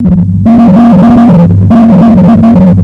Thank you.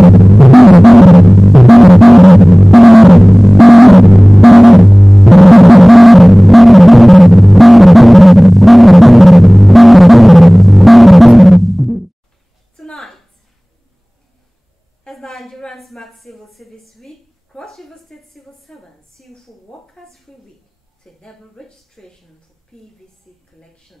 Sue for Workers' Free Week to enable registration for PVC collection.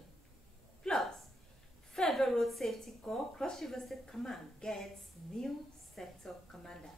Plus, Federal Road Safety Corps Cross River State Command gets new sector commander.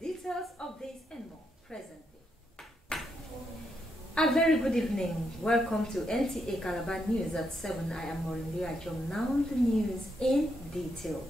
Details of this and more presently. A very good evening. Welcome to NTA Calabar News at 7. I am Maureen Ajom. Now the news in detail.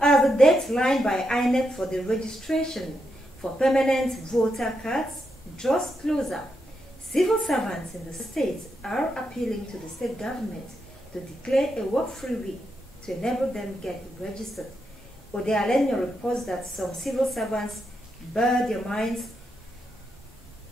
As the deadline by INEC for the registration for permanent voter cards draws closer, civil servants in the states are appealing to the state government to declare a work-free week to enable them get registered. Ode Alenyo reports that some civil servants bear their minds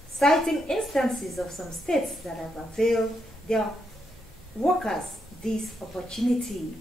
citing instances of some states that have availed their workers this opportunity.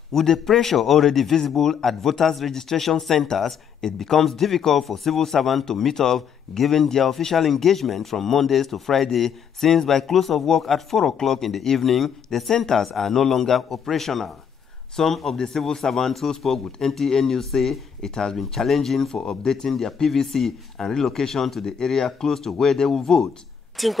With the pressure already visible at voters' registration centers, it becomes difficult for civil servants to meet up given their official engagement from Mondays to Friday, since by close of work at 4 o'clock in the evening, the centers are no longer operational. Some of the civil servants who spoke with NTA News say it has been challenging for updating their PVC and relocation to the area close to where they will vote. I think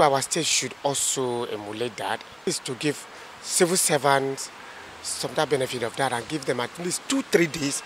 our state should also emulate that, is to give civil servants some that benefit of that and give them at least two, three days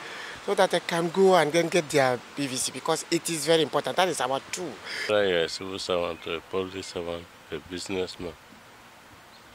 so that they can go and then get their PVC because it is very important. That is our tool. Whether a civil servant, a public servant, a businessman,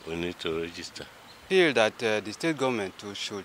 we need to register. I feel that uh, the state government too should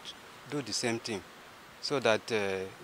do the same thing so that uh,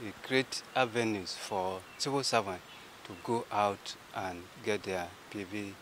it create avenues for civil servants to go out and get their PV.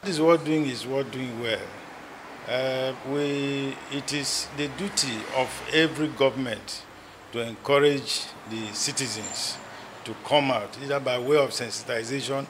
This is what doing is what doing well. Uh, we, it is the duty of every government to encourage the citizens to come out, either by way of sensitization.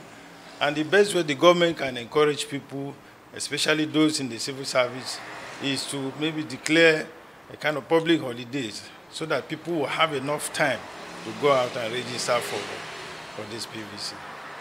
And the best way the government can encourage people, especially those in the civil service, is to maybe declare a kind of public holidays so that people will have enough time to go out and register for, for this PVC.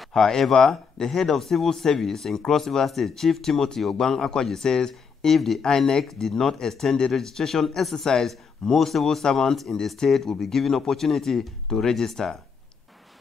However, the head of civil service in Cross River State, Chief Timothy Ogbang Akwaji, says if the INEC did not extend the registration exercise, most civil servants in the state will be given opportunity to register.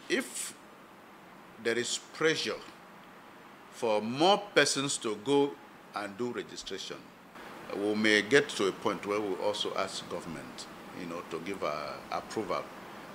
if there is pressure for more persons to go and do registration, we may get to a point where we also ask government, you know, to give a approval.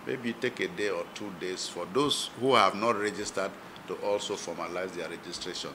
Maybe take a day or two days for those who have not registered to also formalize their registration.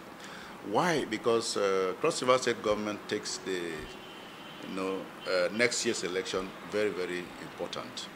Why? Because uh, Cross River State government takes the, you know, uh, next year's election very, very important.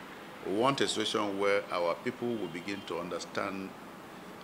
We want a situation where our people will begin to understand,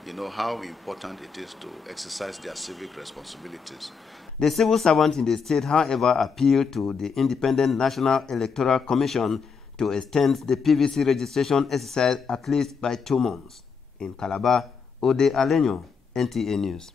you know, how important it is to exercise their civic responsibilities. The civil servants in the state, however, appealed to the Independent National Electoral Commission to extend the PVC registration exercise at least by two months. In Calabar, Ode Alenyo, NTA News.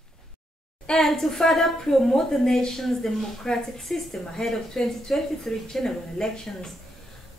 And to further promote the nation's democratic system ahead of 2023 general elections,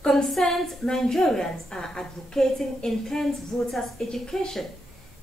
concerned Nigerians are advocating intense voters' education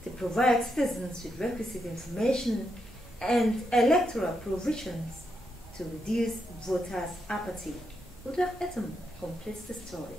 to provide citizens with requisite information and electoral provisions to reduce voters' apathy. Uda Etum completes the story.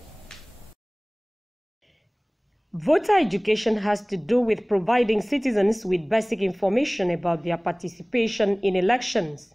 Voter education has to do with providing citizens with basic information about their participation in elections.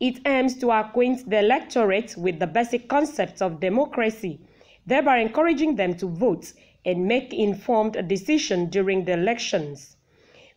It aims to acquaint the electorate with the basic concepts of democracy, thereby encouraging them to vote and make informed decisions during the elections.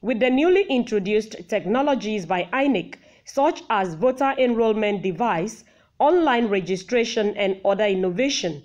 With the newly introduced technologies by INEC, such as voter enrollment device, online registration, and other innovation,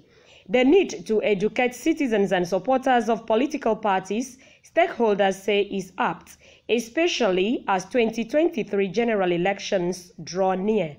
The need to educate citizens and supporters of political parties, stakeholders say is apt, especially as 2023 general elections draw near.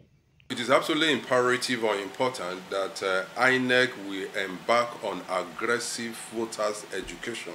It is absolutely imperative or important that uh, INEC will embark on aggressive voters education,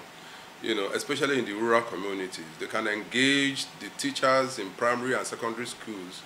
you know, especially in the rural communities. They can engage the teachers in primary and secondary schools,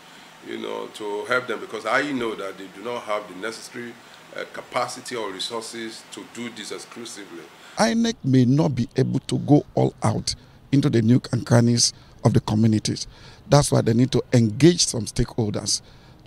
you know, to help them because I know that they do not have the necessary uh, capacity or resources to do this exclusively. INEC may not be able to go all out into the nook and crannies of the communities. That's why they need to engage some stakeholders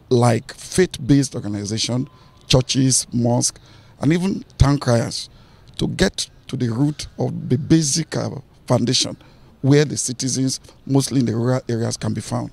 like faith-based organizations, churches, mosques, and even town criers to get to the root of the basic uh, foundation where the citizens, mostly in the rural areas, can be found.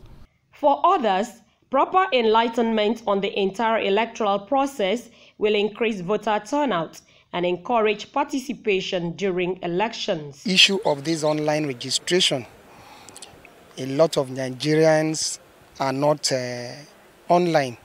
For others, proper enlightenment on the entire electoral process will increase voter turnout and encourage participation during elections. Issue of this online registration. A lot of Nigerians are not uh, online,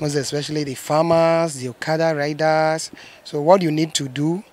most especially the farmers, the Okada riders. So what you need to do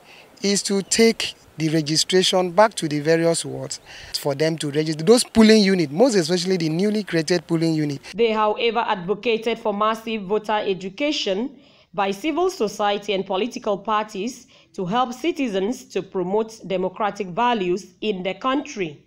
is to take the registration back to the various wards for them to register those polling units, most especially the newly created polling unit. They, however, advocated for massive voter education by civil society and political parties to help citizens to promote democratic values in the country.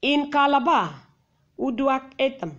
In Calabar, Uduak Etam.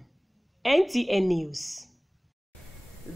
NTA News.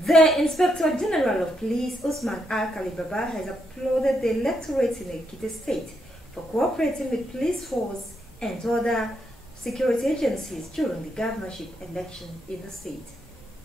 The Inspector General of Police, Usman Alkali Baba, has applauded the electorate in Ekiti State for cooperating with police force and other security agencies during the governorship election in the state.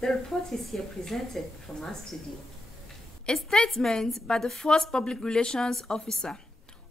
The report is here presented from our studio. A statement by the first public relations officer,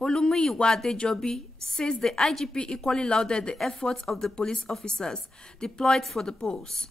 Olumuyiwa Adejobi, says the IGP equally lauded the efforts of the police officers deployed for the polls.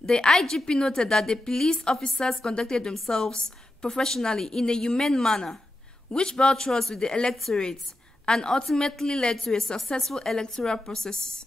The IGP noted that the police officers conducted themselves professionally in a humane manner, which built trust with the electorate and ultimately led to a successful electoral process.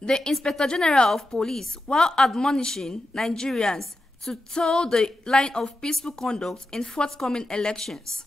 The Inspector General of Police, while admonishing Nigerians to toe the line of peaceful conduct in forthcoming elections,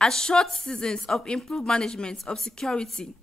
assured citizens of improved management of security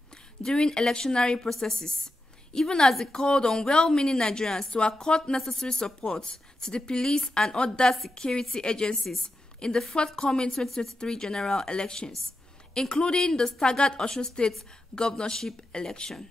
during electionary processes even as he called on well-meaning Nigerians to accord necessary support to the police and other security agencies in the forthcoming 2023 general elections, including the staggered Osun State governorship election.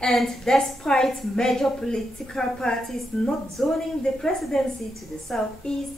And despite major political parties not zoning the presidency to the southeast,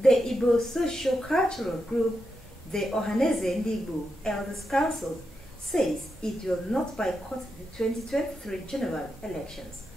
the Igbo socio-cultural group, the Ohaneze Ndigbo Elders Council, says it will not boycott the 2023 general elections.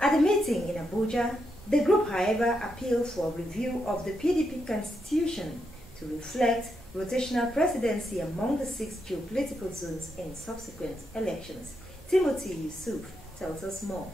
At a meeting in Abuja, the group, however, appealed for a review of the PDP constitution to reflect rotational presidency among the six geopolitical zones in subsequent elections. Timothy Yusuf tells us more.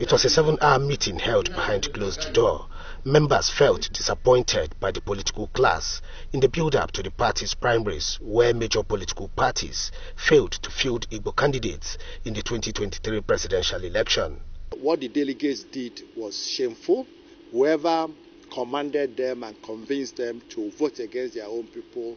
It was a seven-hour meeting held behind closed door. Members felt disappointed by the political class in the build-up to the party's primaries, where major political parties failed to field Igbo candidates in the 2023 presidential election. What the delegates did was shameful. Whoever commanded them and convinced them to vote against their own people,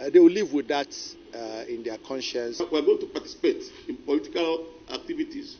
uh, they will live with that uh, in their conscience. We are going to participate in political activities,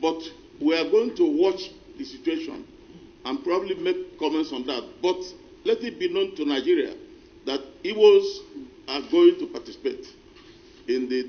but we are going to watch the situation and probably make comments on that. But let it be known to Nigeria that Igbos are going to participate in the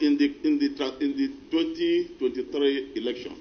in the in the in the 2023 elections.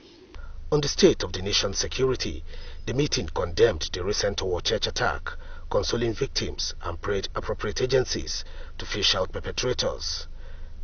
On the state of the nation's security, the meeting condemned the recent Owo church attack, consoling victims, and prayed appropriate agencies to fish out perpetrators.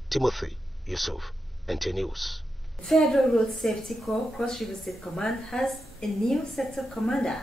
Timothy Yusuf, NT News. Federal Road Safety Corps Cross River State Command has a new sector commander.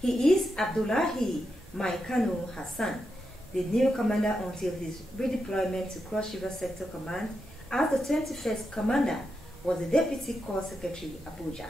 He is Abdullahi Maikanu Hassan, the new commander until his redeployment to Cross River Sector Command as the 21st commander was the Deputy Corps Secretary Abuja.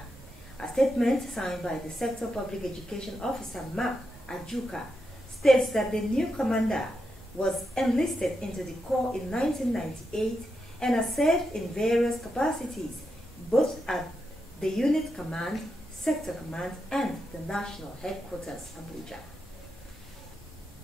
A statement signed by the Sector Public Education Officer Mark Ajuka states that the new commander was enlisted into the Corps in 1998 and has served in various capacities, both at the unit command, Sector Command, and the National Headquarters, Abuja.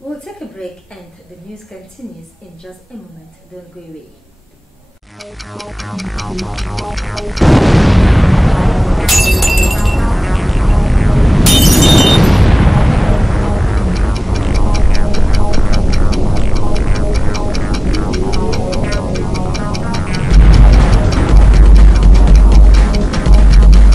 We'll take a break and the news continues in just a moment. Don't go away.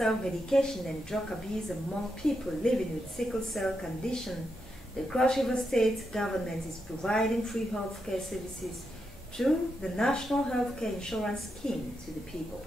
Self-medication and drug abuse among people living with sickle cell condition, the Cross River State government is providing free healthcare services through the National Healthcare Insurance Scheme to the people.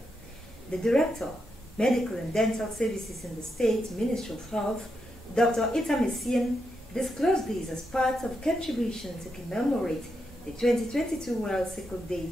The Director, Medical and Dental Services in the State Ministry of Health, Dr. Itamesian, disclosed this as part of contribution to commemorate the 2022 World Sickle Day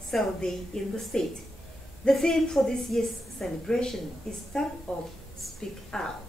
Cell Day in the state. The theme for this year's celebration is Stand Up, Speak Out.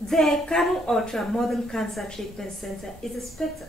The Kano Ultra Modern Cancer Treatment Center is expected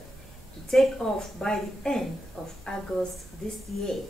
to take off by the end of August this year.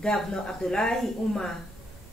Governor Abdullahi Umar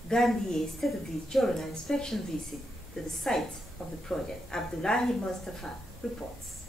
Ganduje stated this during an inspection visit to the site of the project. Abdullahi Mustafa reports.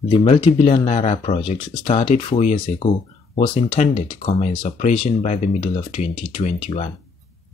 The multi-billion naira project started four years ago was intended to commence operation by the middle of 2021.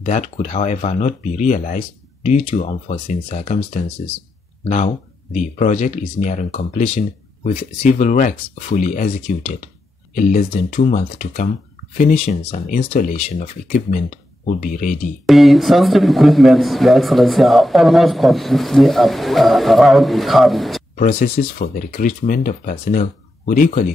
That could however not be realized due to unforeseen circumstances. Now, the project is nearing completion with civil works fully executed. In less than two months to come, finishings and installation of equipment will be ready. The sensitive equipment, Your Excellency, are almost completely up, uh, around the cabinet. Processes for the recruitment of personnel would equally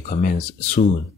commence soon.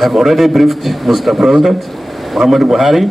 I've already briefed Mr. President Muhammad Buhari,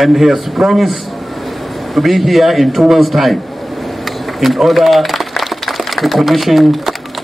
and he has promised to be here in two months' time in order to commission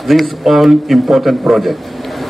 this all-important project.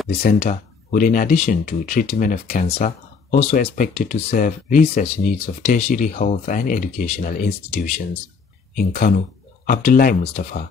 The center will, in addition to treatment of cancer, also expected to serve research needs of tertiary health and educational institutions. In Kano, Abdullah Mustafa,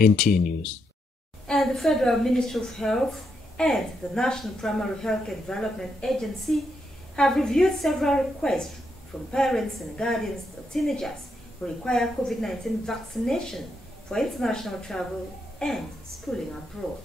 NTA News. And the Federal Ministry of Health and the National Primary Healthcare Development Agency have reviewed several requests from parents and guardians of teenagers who require COVID-19 vaccination for international travel and schooling abroad.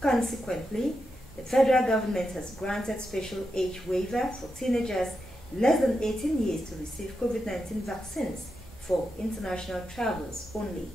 Consequently, the federal government has granted special age waiver for teenagers less than 18 years to receive COVID-19 vaccines for international travels only.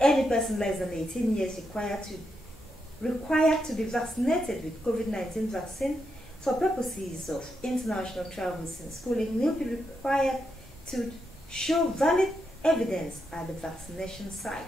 Any person less than 18 years required to required to be vaccinated with COVID-19 vaccine for purposes of international travels and schooling will be required to show valid evidence at the vaccination site.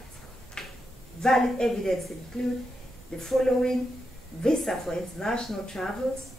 Valid evidence include the following visa for international travels,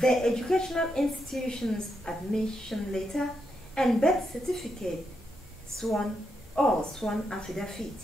the educational institution's admission letter, and birth certificate, sworn or sworn affidavit.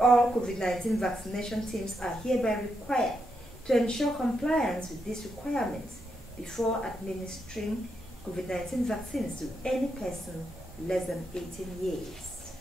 All COVID-19 vaccination teams are hereby required to ensure compliance with these requirements before administering COVID-19 vaccines to any person less than 18 years.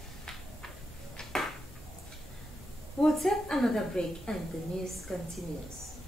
We'll take another break and the news continues.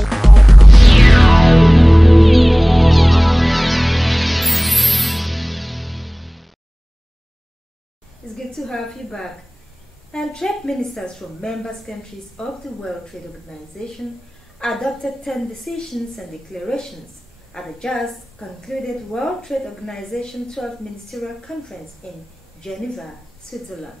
And trade ministers from member countries of the World Trade Organization adopted 10 decisions and declarations at the just concluded World Trade Organization 12th Ministerial Conference in Geneva, Switzerland.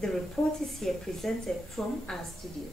The report is here presented from our studio.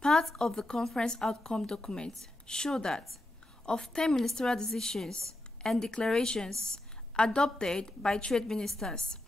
Part of the conference outcome document show that of 10 ministerial decisions and declarations adopted by trade ministers,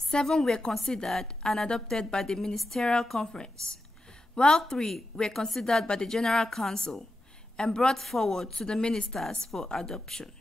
Seven were considered and adopted by the Ministerial Conference, while three were considered by the General Council and brought forward to the ministers for adoption.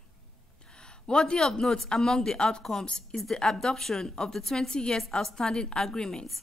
Worthy of note among the outcomes is the adoption of the 20 years outstanding agreement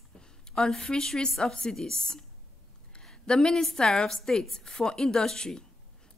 on fisheries subsidies. The Minister of State for Industry,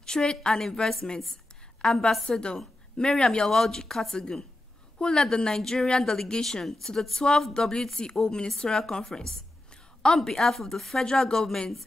Trade and Investments, Ambassador Miriam Yalwaji Katagum, who led the Nigerian delegation to the 12th WTO Ministerial Conference, on behalf of the federal government,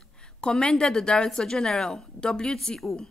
commended the Director General, WTO,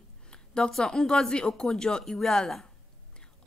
Dr. Ngozi Okonjo-Iweala,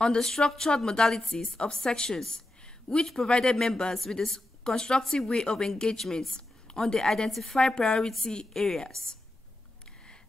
on the structured modalities of sections which provided members with a constructive way of engagement on the identified priority areas.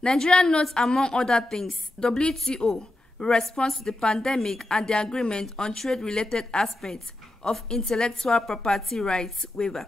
Nigeria notes, among other things, WTO response to the pandemic and the agreement on trade-related aspects of intellectual property rights waiver.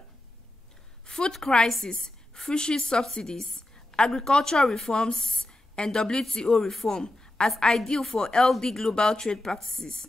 Food crisis, fisheries subsidies, agricultural reforms, and WTO reform as ideal for LD global trade practices.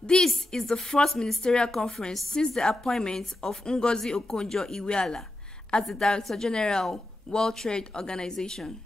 This is the first ministerial conference since the appointment of Ngozi Okonjo-Iweala as the Director General, World Trade Organization.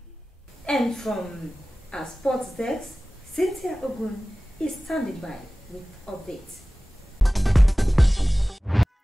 And from our sports desk, Cynthia Ogun is standing by with updates.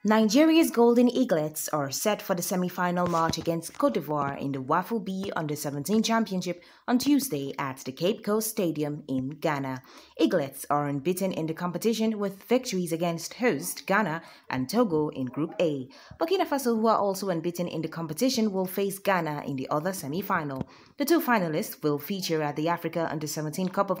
Nigeria's Golden Eaglets are set for the semi-final match against Cote d'Ivoire in the WAFU B Under-17 Championship on Tuesday at the Cape Coast Stadium in Ghana. Eaglets are unbeaten in the competition with victories against host Ghana and Togo in Group A. Burkina Faso, who are also unbeaten in the competition, will face Ghana in the other semi-final. The two finalists will feature at the Africa Under-17 Cup of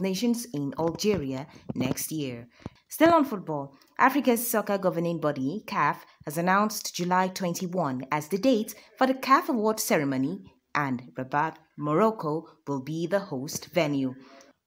Nations in Algeria next year. Still on football, Africa's soccer governing body, CAF, has announced July 21 as the date for the CAF award ceremony, and Rabat, Morocco, will be the host venue.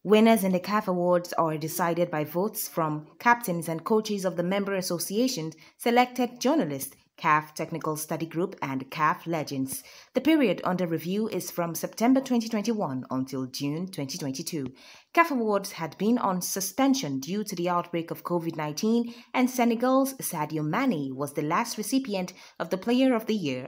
Winners in the CAF Awards are decided by votes from captains and coaches of the member associations, selected journalists, CAF Technical Study Group, and CAF Legends. The period under review is from September 2021 until June 2022. CAF Awards had been on suspension due to the outbreak of COVID 19, and Senegal's Sadio Mane was the last recipient of the Player of the Year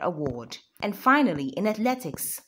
award. And finally, in athletics,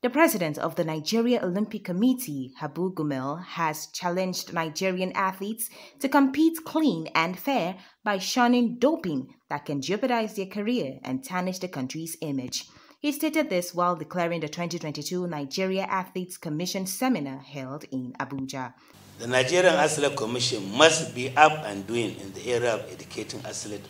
the president of the Nigeria Olympic Committee, Habu Gumel, has challenged Nigerian athletes to compete clean and fair by shunning doping that can jeopardize their career and tarnish the country's image. He stated this while declaring the 2022 Nigeria Athletes Commission seminar held in Abuja. The Nigerian Athlete Commission must be up and doing in the area of educating athletes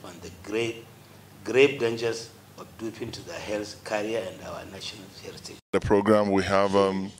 on the grave, grave dangers of doping to their health, career, and our national heritage. The program we have um,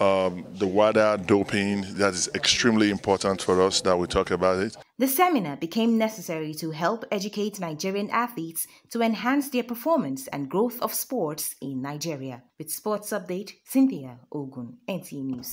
um, the WADA doping that is extremely important for us that we talk about it. The seminar became necessary to help educate Nigerian athletes to enhance their performance and growth of sports in Nigeria. With Sports Update, Cynthia Ogun, NT News.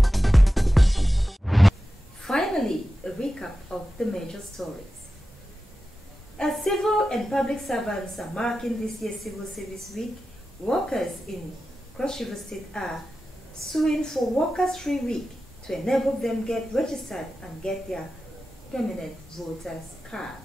Finally, a recap of the major stories. As civil and public servants are marking this year's Civil Service Week, workers in Cross River State are suing for Workers' Free Week to enable them get registered and get their permanent voters card.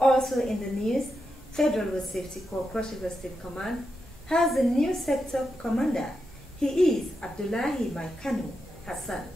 Also in the news, Federal Road Safety Corps Cross River State Command has a new sector commander. He is Abdullahi Maikanu Hassan.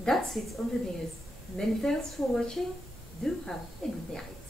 That's it on the news. Many thanks for watching. Do have a good night.